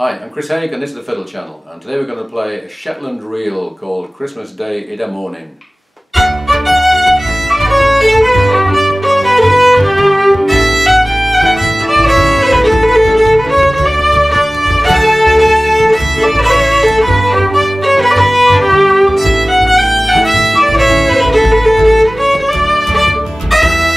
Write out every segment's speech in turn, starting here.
Hi, I'm Chris Haigh and this is the Fiddle Channel and today we're going to play a Shetland reel called Christmas Day in a Morning.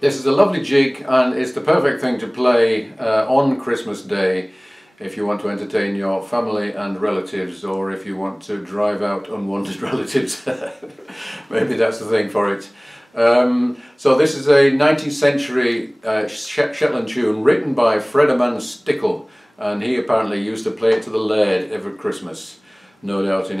This is a lovely jig and it's the perfect thing to play uh, on Christmas Day if you want to entertain your family and relatives or if you want to drive out unwanted relatives. Maybe that's the thing for it. Um, so this is a 19th century uh, Shetland tune written by Friedemann Stickle and he apparently used to play it to the laird every Christmas, no doubt in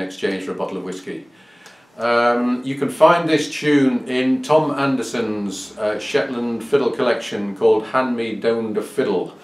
exchange for a bottle of whiskey. Um, you can find this tune in Tom Anderson's uh, Shetland fiddle collection called Hand Me Down the Fiddle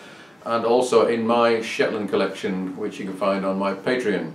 and also in my Shetland collection which you can find on my Patreon.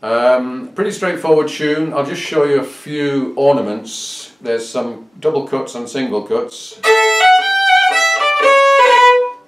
Um, pretty straightforward tune, I'll just show you a few ornaments. There's some double cuts and single cuts.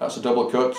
That's a double cut.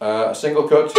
Uh, a single cut.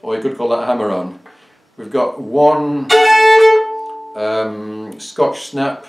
Or you could call that a hammer on. We've got one um, Scotch snap,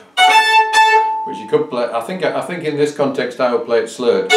which you could play. I think I think in this context I will play it slurred.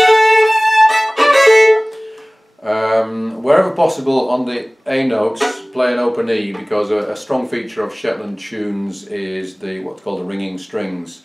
Um, wherever possible on the A notes, play an open E because a, a, strong feature of Shetland tunes is the what's called the ringing strings.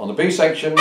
On the B section,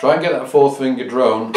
try and get that fourth finger drone.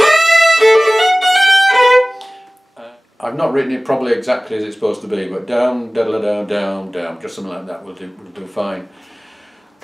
I've not written it probably exactly as it's supposed to be, but down, da da down, down, down, just something like that will do, will do fine.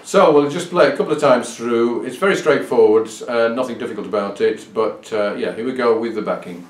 So we'll just play a couple of times through. It's very straightforward, uh, nothing difficult about it, but uh, yeah, here we go with the backing.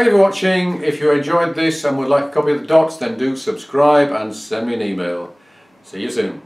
Thank you for watching. If you enjoyed this and would like a copy of the docs, then do subscribe and send me an email. See you soon.